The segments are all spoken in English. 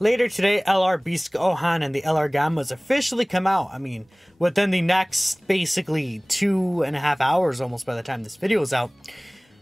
Later today, LR Beast Gohan and the LR Gammas officially come out. I mean, within the next basically two and a half hours almost by the time this video is out.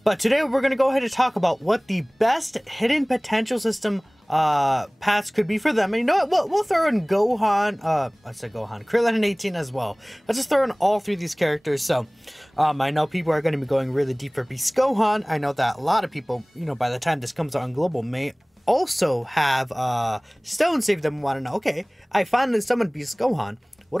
But today we're going to go ahead and talk about what the best hidden potential system uh, paths could be for them. And you know what? We'll, we'll throw in Gohan, uh, I said Gohan, Krillin and 18 as well. Let's just throw in all three of these characters. So, um, I know people are going to be going really deep for Beast Gohan. I know that a lot of people, you know, by the time this comes out on Global, may also have uh, Stone save them want to know, okay, I finally summoned Beast Gohan. What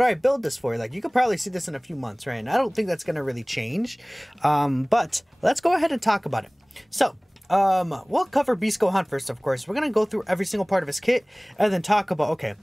do I build this for? Like, you could probably see this in a few months, right? And I don't think that's going to really change. Um, but let's go ahead and talk about it. So, um, we'll cover Beast Gohan first, of course. We're going to go through every single part of his kit and then talk about, okay,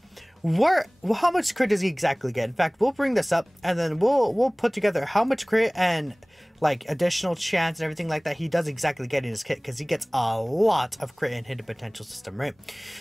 where, well, how much crit does he exactly get? In fact, we'll bring this up and then we'll, we'll put together how much crit and like additional chance and everything like that he does exactly get in his kit because he gets a lot of crit and hidden potential system, right?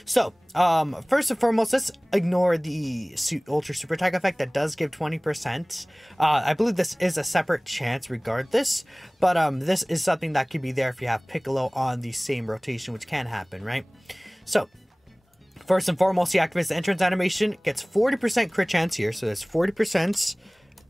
So, um, first and foremost, let's ignore the ultra super attack effect that does give 20%. Uh, I believe this is a separate chance regardless, but um, this is something that could be there if you have Piccolo on the same rotation, which can happen, right? So, First and foremost, he activates the entrance animation, gets 40% crit chance here, so that's 40%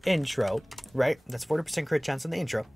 intro, right? That's 40% crit chance on the intro.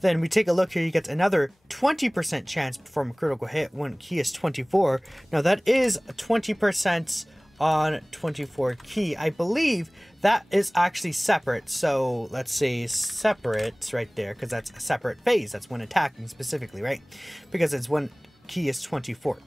Then we take a look here, he gets another 20% chance from a critical hit when he is 24. Now that is 20% on 24 Ki. I believe that is actually separate. So let's say separate right there, because that's a separate phase. That's when attacking specifically, right? Because it's when Ki is 24.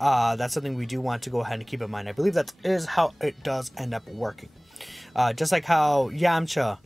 Uh, that's something we do want to go ahead and keep in mind. I believe that is how it does end up working. Uh, just like how Yamcha,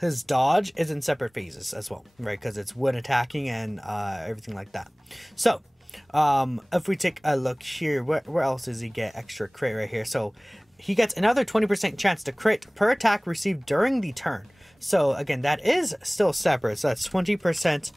his dodge is in separate phases as well, right? Because it's when attacking and uh, everything like that. So, um, if we take a look here, where, where else does he get extra crit right here? So, he gets another 20% chance to crit per attack received during the turn. So, again, that is still separate. So, that's 20%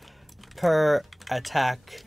per attack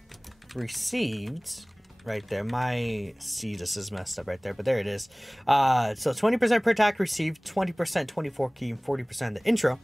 received right there. My C just is messed up right there, but there it is. Uh, so 20% per attack received, 20% 24 Ki, and 40% the intro.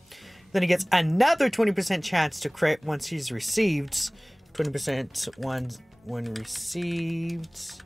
Then he gets another 20% chance to crit once he's received. 20% when, when received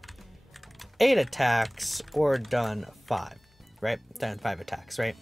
8 attacks or done 5, right? Done 5 attacks, right?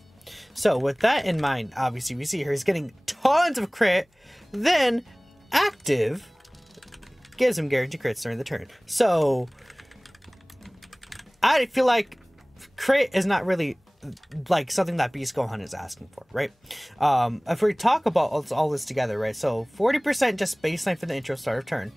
So with that in mind, obviously we see here he's getting tons of crit. Then active gives him guaranteed crits during the turn. So I feel like crit is not really like something that Beast Gohan is asking for, right? Um, if we talk about all, this together, right? So 40% just baseline for the intro start of turn.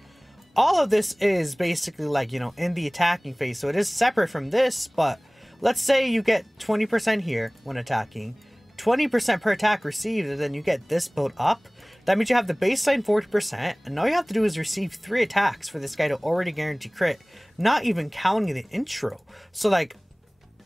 All of this is basically like, you know, in the attacking phase. So it is separate from this, but let's say you get 20% here when attacking, 20% per attack received, and then you get this built up. That means you have the baseline 40%, and all you have to do is receive 3 attacks for this guy to already guarantee crit, not even counting the intro. So, like,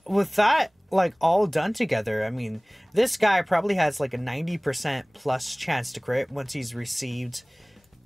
with that, like, all done together, I mean, this guy probably has, like, a 90% plus chance to crit once he's received,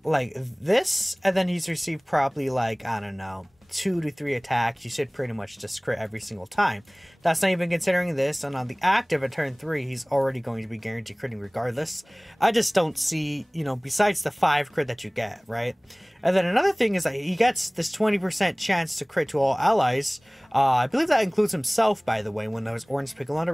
like, this, and then he's received probably, like, I don't know, two to three attacks, you should pretty much just crit every single time. That's not even considering this, and on the active at turn three, he's already going to be guaranteed critting regardless. I just don't see, you know, besides the five crit that you get, right? And then another thing is that he gets this 20% chance to crit to all allies. Uh, I believe that includes himself, by the way, when was Orange Piccolo on a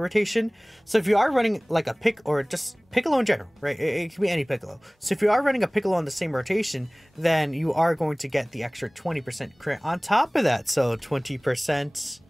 rotation. So if you are running like a pick or just Piccolo in general, right? It, it can be any Piccolo. So if you are running a Piccolo on the same rotation, then you are going to get the extra 20% crit on top of that. So 20%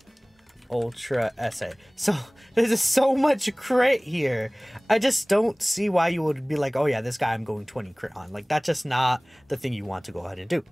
Ultra SA. So there's just so much crit here. I just don't see why you would be like, oh yeah, this guy I'm going 20 crit on. Like that's just not the thing you want to go ahead and do.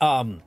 Um,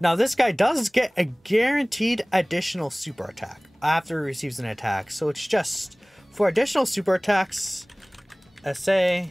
now this guy does get a guaranteed additional super attack after he receives an attack. So it's just for additional super attacks, SA,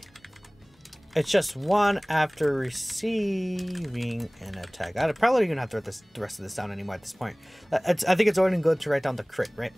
it's just one after receiving an attack. I'd probably even have to write this, the rest of this down anymore at this point. Uh, it's, I think it's only good to write down the crit, right?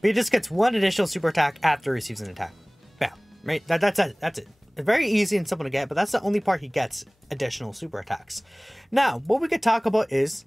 But he just gets one additional super attack after he receives an attack. Bam. Right? That, that's it. That's it. Very easy and simple to get, but that's the only part he gets additional super attacks. Now, what we could talk about is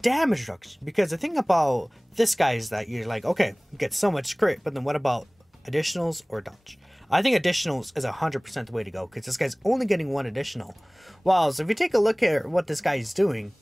damage reduction. Because the thing about this guy is that you're like, okay, you get so much crit, but then what about additionals or dodge? I think additionals is 100% the way to go because this guy's only getting one additional. While so if you take a look at what this guy is doing,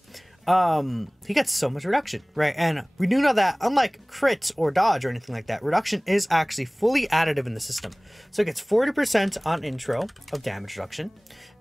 um, he gets so much reduction, right? And we do know that unlike crit or dodge or anything like that, reduction is actually fully additive in the system. So it gets 40% on intro of damage reduction.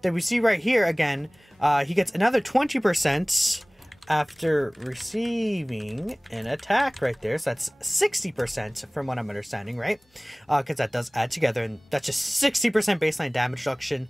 Then we see right here again, uh, he gets another 20% after receiving an attack right there. So that's 60% from what I'm understanding, right? Because uh, that does add together, and that's just 60% baseline damage reduction.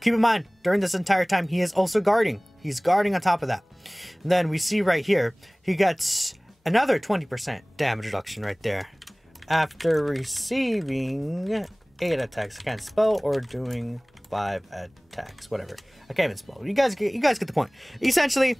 Keep in mind, during this entire time, he is also guarding. He's guarding on top of that. And then we see right here, he gets another 20% damage reduction right there. After receiving 8 attacks against spell or doing 5 attacks, whatever. I can't even spell. You guys get, you guys get the point. Essentially,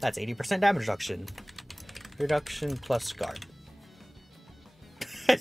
that's 80% damage reduction. Reduction plus guard. uh,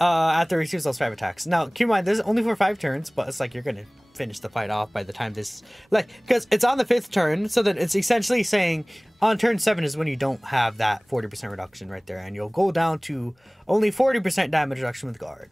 after receives those 5 attacks. Now, keep in mind, this is only for 5 turns, but it's like you're gonna finish the fight off by the time this like because it's on the fifth turn so that it's essentially saying on turn seven is when you don't have that 40% reduction right there and you'll go down to only 40% damage reduction with guard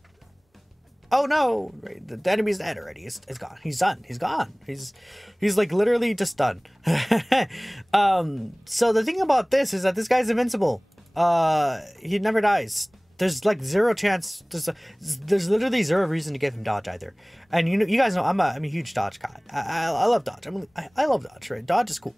oh no the, enemy's dead already he's, he's gone he's done he's gone he's he's like literally just done um so the thing about this is that this guy's invincible uh he never dies there's like zero chance. There's a, there's literally zero reason to give him dodge either. And you know, you guys know I'm a I'm a huge dodge guy. I, I, I love dodge. I'm, I, I love dodge. Right, dodge is cool.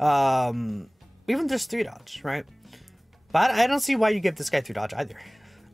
Um, even just three dodge, right? But I don't see why you give this guy three dodge either.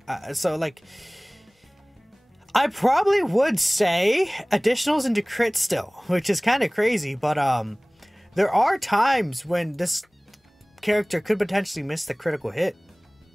Uh, so like, I probably would say additionals into crit still, which is kind of crazy. But um, there are times when this character could potentially miss the critical hit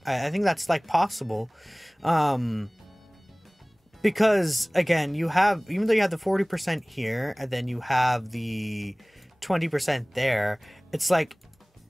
I, I think that's like possible. Um, because again, you have even though you have the 40% here and then you have the 20% there, it's like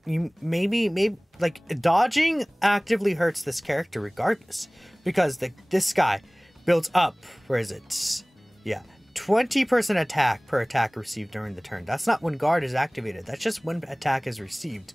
you maybe maybe like dodging actively hurts this character regardless because the this guy builds up where is it yeah 20% attack per attack received during the turn that's not when guard is activated that's just when attack is received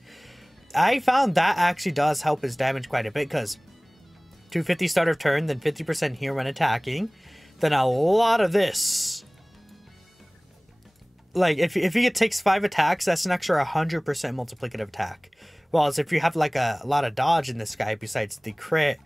I found that actually does help his damage quite a bit because 250 start of turn, then 50% here when attacking, then a lot of this. Like, if, if he takes 5 attacks, that's an extra 100% multiplicative attack. Whereas if you have, like, a, a lot of dodge in this guy besides the crit,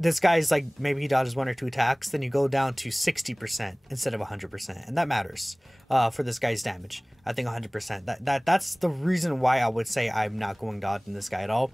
this guy's, like, maybe he dodges 1 or 2 attacks, then you go down to 60% instead of 100%. And that matters uh, for this guy's damage. I think 100%. That, that That's the reason why I would say I'm not going dodge in this guy at all.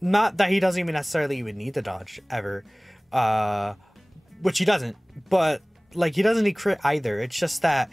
Not that he doesn't even necessarily even need the dodge ever, uh, which he doesn't. But like he doesn't need crit either. It's just that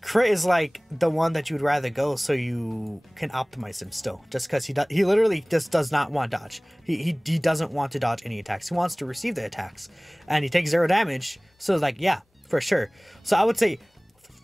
crit is like the one that you would rather go so you can optimize him still just because he does he literally just does not want dodge. He, he he doesn't want to dodge any attacks. He wants to receive the attacks and he takes zero damage so like yeah for sure. So i would say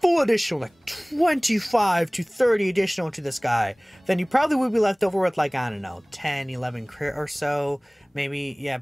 full additional, like 25 to 30 additional to this guy, then you probably would be left over with like, I don't know, 10, 11 crit or so. Maybe, yeah,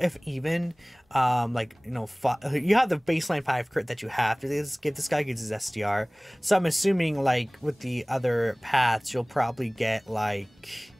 if even. Um, like, you know, five, you have the baseline 5 crit that you have to give this guy gets his SDR. So I'm assuming, like, with the other paths, you'll probably get, like,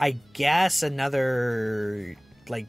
I guess another, like,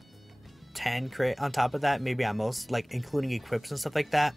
10 crit on top of that, maybe at most, like, including equips and stuff like that.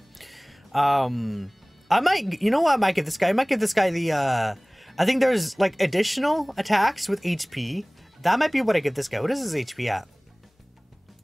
Um, I might, you know what? I might get this guy. I might give this guy the, uh, I think there's like additional attacks with HP. That might be what I give this guy. What is his HP at?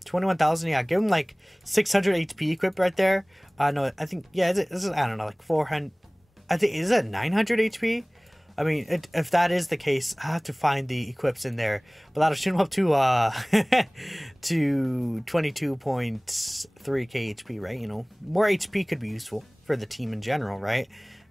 21,000. Yeah, give him like 600 HP equipped right there. Uh, no, I think, yeah, this is, I don't know, like 400. I think, is it 900 HP? I mean, it, if that is the case, I have to find the equips in there. But that'll shoot him up to uh to 22.3k HP, right? You know, more HP could be useful for the team in general, right?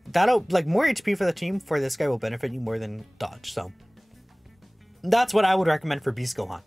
That'll like more HP for the team for this guy will benefit you more than dodge. So that's what I would recommend for Beast Gohan.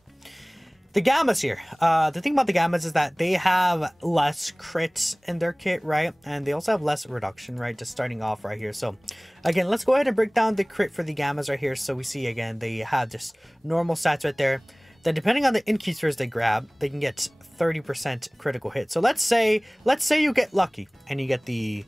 The Gammas here. Uh, the thing about the Gammas is that they have less crits in their kit, right? And they also have less reduction, right? Just starting off right here. So, again, let's go ahead and break down the crit for the Gammas right here. So we see, again, they have just normal stats right there. Then depending on the increasers they grab, they can get 30% critical hit. So let's say, let's say you get lucky and you get the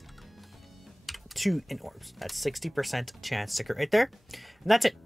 two in orbs. That's 60% chance to crit right there. And that's it.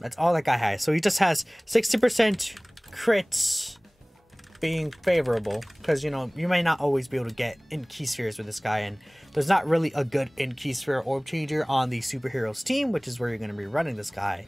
That's all that guy has. So he just has 60% crits being favorable because you know you may not always be able to get in Ki spheres with this guy and there's not really a good in Ki sphere orb changer on the superheroes team which is where you're going to be running this guy.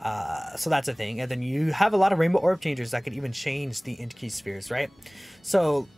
Uh, so that's a thing. And then you have a lot of rainbow orb changers that can even change the in Ki spheres right? So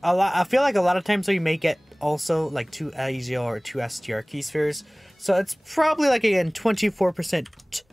a lot i feel like a lot of times you may get also like two AGL or two STR Ki spheres. So it's probably like again 24%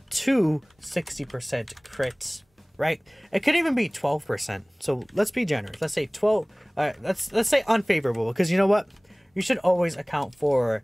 to 60% crits right? It could even be 12%. So let's be generous. Let's say 12, uh, let's, let's say unfavorable, because you know what? You should always account for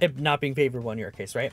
it not being favorable in your case, right?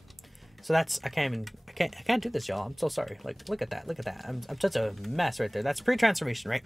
So that's, I can't even, I can't, I can't do this, y'all. I'm so sorry. Like, look at that, look at that. I'm, I'm such a mess right there. That's pre-transformation, right?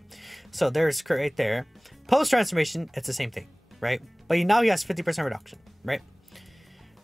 So there's crit right there. Post-transformation, it's the same thing, right? But now he has 50% reduction, right?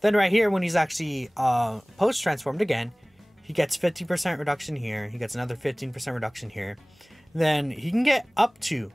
Then right here, when he's actually uh, post-transformed again, he gets 50% reduction here. He gets another 15% reduction here. Then he can get up to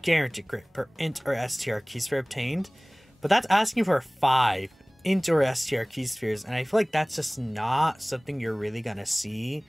guaranteed crit per int or STR Ki sphere obtained. But that's asking for 5 int or STR Ki spheres. And I feel like that's just not something you're really to see.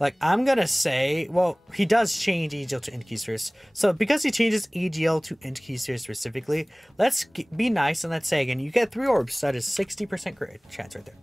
Like, I'm to say, well, he does change AGL to int Ki spheres. So because he changes AGL to int Ki spheres specifically, let's be nice and let's say again, you get 3 orbs. That is 60% crit chance right there.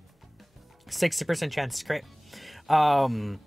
60% chance crit. Um,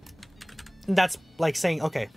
that's like saying, okay,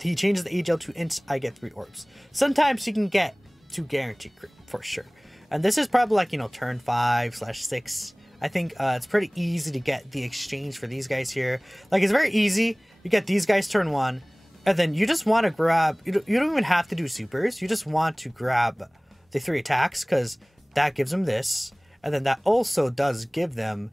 he changes the AGL to int, I get three orbs. Sometimes you can get to guarantee for sure. And this is probably like, you know, turn five slash six. I think uh, it's pretty easy to get the exchange for these guys here. Like, it's very easy. You get these guys turn one, and then you just want to grab, you don't, you don't even have to do supers. You just want to grab the three attacks because that gives them this. And then that also does give them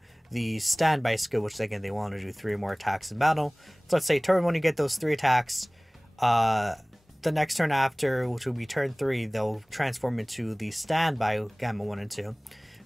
the standby skill, which again, they want to do three more attacks in battle. So let's say turn one, you get those three attacks. Uh, the next turn after, which will be turn three, they'll transform into the standby Gamma 1 and 2.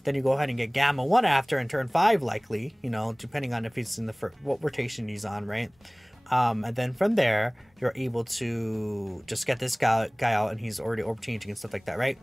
Then you go ahead and get Gamma 1 after in turn 5, likely, you know, depending on if he's in the what rotation he's on, right? Um, and then from there, you're able to just get this guy, guy out and he's already orb changing and stuff like that, right?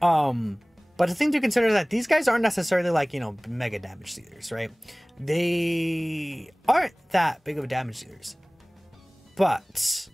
Um, but the thing to consider is that these guys aren't necessarily like, you know, mega damage dealers, right? They aren't that big of a damage dealers. But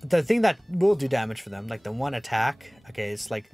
the thing that will do damage for them, like the one attack, okay, it's like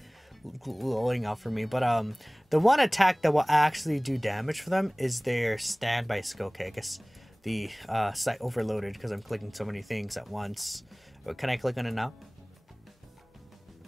glowing out for me, but um, the one attack that will actually do damage for them is their standby skill. Okay, I guess the uh, site overloaded because I'm clicking so many things at once. But can I click on it now?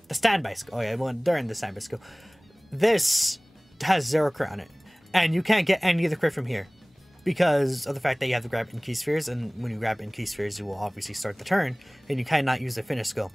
The standby skill. Oh yeah, well, during the standby skill. This has zero crit on it. And you can't get any of the crit from here. Because of the fact that you have to grab in Ki spheres, and when you grab in Ki spheres, you will obviously start the turn, and you cannot use the finish skill.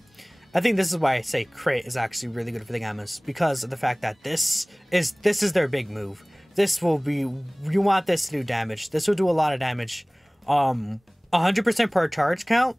I think this is why I say crit is actually really good for the Gammas, because of the fact that this is this is their big move. This will be you want this to do damage. This will do a lot of damage. Um 100% per charge count.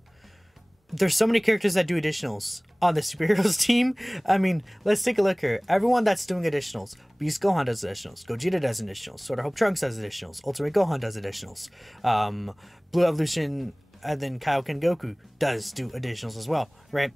There's so many characters that do additionals on the superheroes team. I mean, let's take a look here. Everyone that's doing additionals. Beast Gohan does additionals. Gogeta does additionals. Sword of Hope Trunks does additionals. Ultimate Gohan does additionals. Um, Blue Evolution and then Kaioken Goku does do additionals as well, right?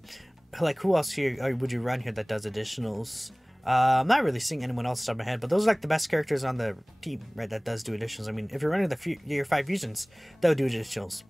Like, who else here uh, would you run here that does additionals? Uh, I'm not really seeing anyone else of my head, but those are like the best characters on the team, right? That does do additionals. I mean, if you're running the year five fusions, they'll do additionals.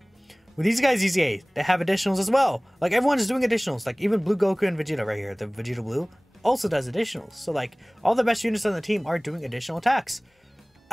With these guys, EZA, they have additionals as well. Like, everyone is doing additionals. Like, even Blue Goku and Vegeta right here, the Vegeta Blue, also does additionals. So, like, all the best units on the team are doing additional attacks.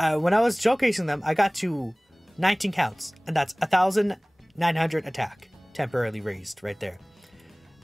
Uh, when I was showcasing them, I got to 19 counts, and that's 1,900 attack, temporarily raised right there.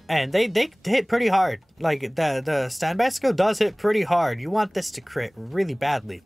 And they, they hit pretty hard. Like, the, the standby skill does hit pretty hard. You want this to crit really badly.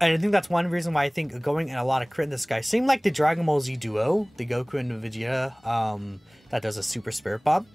And I think that's one reason why I think going in a lot of crit in this guy seemed like the Dragon Ball Z duo, the Goku and Vegeta, um, that does a super spirit bomb.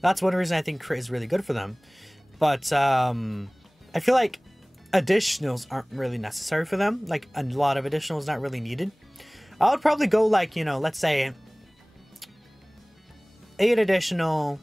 That's one reason I think crit is really good for them. But um, I feel like additionals aren't really necessary for them. Like a lot of additionals not really needed. I would probably go like, you know, let's say eight additional,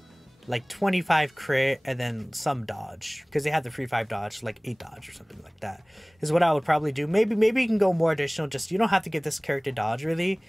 like 25 crit and then some dodge because they have the free 5 dodge like 8 dodge or something like that is what I would probably do. Maybe maybe you can go more additional just you don't have to get this character dodge really.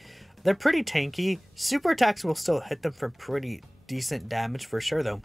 They're pretty tanky. Super attacks will still hit them for pretty decent damage for sure though.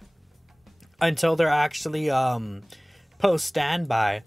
Until they're actually um post standby.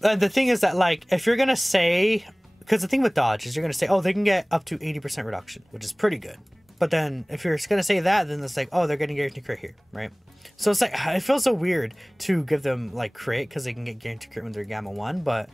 The thing is that like if you're gonna say because the thing with dodge is you're gonna say oh they can get up to 80% reduction which is pretty good But then if you're gonna say that, then it's like, oh, they're getting guaranteed crit here, right? So it's like it feels so weird to give them like crit because they can get guaranteed crit when they're gamma one, but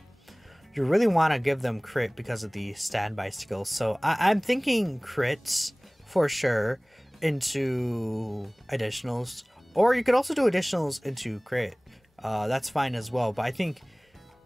you really want to give them crit because of the standby skills. So I- I'm thinking crits for sure into additionals, or you could also do additionals into crit. Uh, that's fine as well. But I think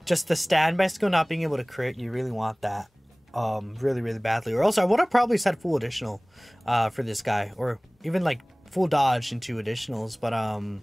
just the standby skill not being able to crit, you really want that um, really, really badly. Or else I would have probably said full additional uh, for this guy, or even like full dodge into additionals. But um,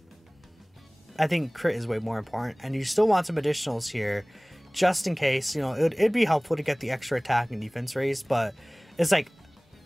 I think crit is way more important, and you still want some additionals here, just in case. You know, it, it'd be helpful to get the extra attack and defense raise, but it's like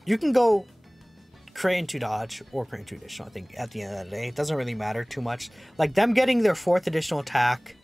you can go crit into dodge or crit into additional. I think at the end of the day, it doesn't really matter too much. Like them getting their fourth additional attack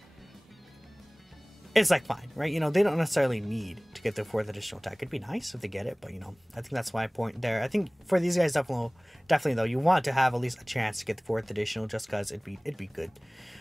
it's like fine, right? You know, they don't necessarily need to get their fourth additional attack. It'd be nice if they get it, but you know, I think that's my point there. I think for these guys, definitely, definitely though, you want to have at least a chance to get the fourth additional, just because it'd be it'd be good.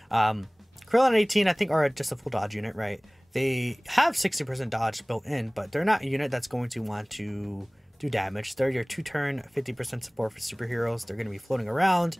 Um, Krillin and 18, I think, are just a full dodge unit, right? They have 60% dodge built in, but they're not a unit that's going to want to do damage. They're your two turn, 50% support for superheroes. They're going to be floating around.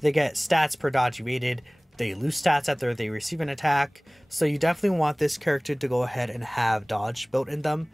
They get stats per dodge evaded they lose stats after they receive an attack. So you definitely want this character to go ahead and have dodge built in them.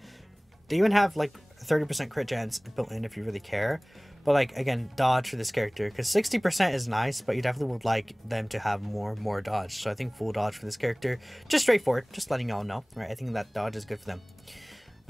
They even have like 30% crit chance built in if you really care. But like again, dodge for this character because 60% is nice, but you definitely would like them to have more more dodge. So I think full dodge for this character, just straightforward, just letting y'all know, right? I think that dodge is good for them.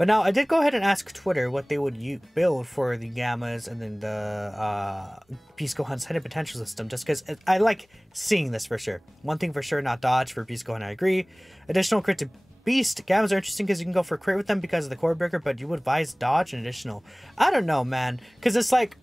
But now I did go ahead and ask Twitter what they would build for the Gammas and then the uh, Gohan's hidden potential system, just because I like seeing this for sure. One thing for sure, not dodge for Beast Gohan, I agree. Additional crit to Beast. Gammas are interesting because you can go for crit with them because of the core breaker, but you would advise dodge and additional. I don't know, man, because it's like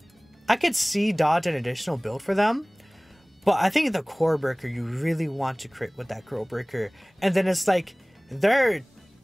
I could see dodge and additional build for them, but I think the core breaker you really want to crit with that core breaker, and then it's like they're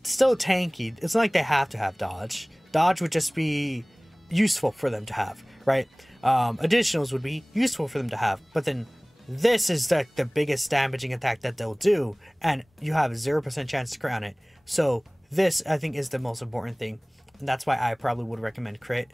still tanky. It's not like they have to have dodge. Dodge would just be useful for them to have, right? Um, additionals would be useful for them to have, but then this is the, the biggest damaging attack that they'll do, and you have a 0% chance to crown it. So this, I think, is the most important thing, and that's why I probably would recommend crit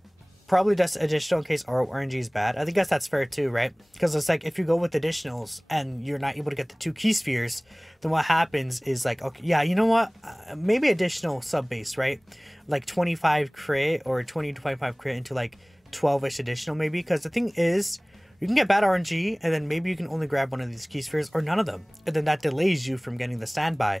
probably just additional in case RNG is bad. I think guess that's fair too, right? Because it's like if you go with additionals and you're not able to get the two Ki spheres, then what happens is like, okay, yeah, you know what? Uh, maybe additional sub base, right? Like 25 crit or 20 to 25 crit into like 12-ish additional maybe. Because the thing is, you can get bad RNG and then maybe you can only grab one of these Ki spheres or none of them. And then that delays you from getting the standby.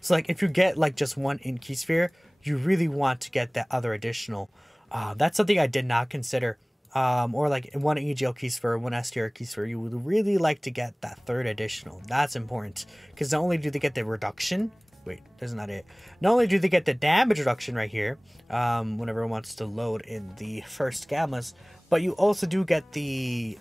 So like if you get like just one in Ki sphere, you really want to get that other additional. Uh, that's something I did not consider. Um, or like one AGL keys for one STR keys for you would really like to get that third additional. That's important because not only do they get the reduction, wait, that's not it. Not only do they get the damage reduction right here, um, whenever it wants to load in the first gammas, but you also do get the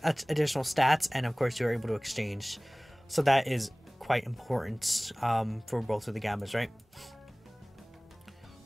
additional stats, and of course you're able to exchange. So that is quite important um, for both of the gammas, right?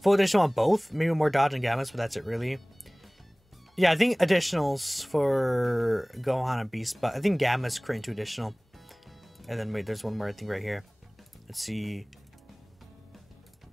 Full additional on both. Maybe more dodge and gammas, but that's it really. Yeah, I think additionals for Gohan and Beast, but I think gammas crit into additional. And then wait, there's one more I think right here. Let's see.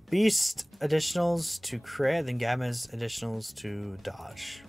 Beast additionals to crit, then gammas additionals to dodge.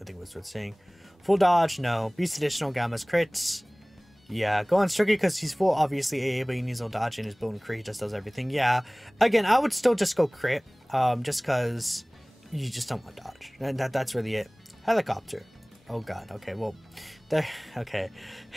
I think was it's saying. Full dodge, no. Beast additional, gammas crits. Yeah, Gohan's tricky because he's full, obviously, AA, but he needs no dodge in his bone crit. He just does everything. Yeah. Again, I would still just go crit um, just because you just don't want to dodge. And that, that's really it. Helicopter. Oh god, okay, well, there, okay.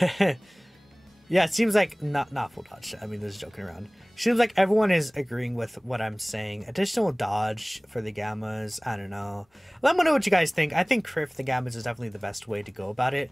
yeah, it seems like, not, not full dodge, I mean, this is joking around. Seems like everyone is agreeing with what I'm saying. Additional dodge for the Gammas, I don't know. Let me know what you guys think. I think crit for the Gammas is definitely the best way to go about it.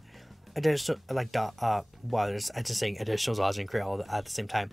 Additional, like, uh, well, there's, I'm just saying additional dodge and crit all at the same time.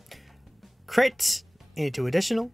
Crit into additional,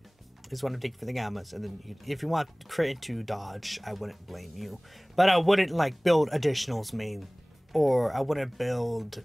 is what I'm taking for the Gammas. And then you, if you want crit to dodge, I wouldn't blame you. But I wouldn't like build additionals main. Or I wouldn't build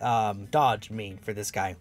um, dodge main for this guy.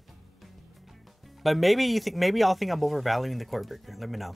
But maybe you think maybe I'll think I'm overvaluing the core breaker. Let me know.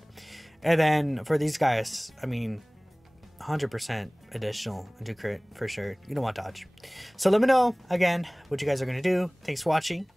And then for these guys, I mean, 100% additional into crit for sure. You don't want dodge. So let me know again what you guys are gonna do. Thanks for watching,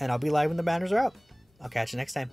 and I'll be live when the banners are up. I'll catch you next time.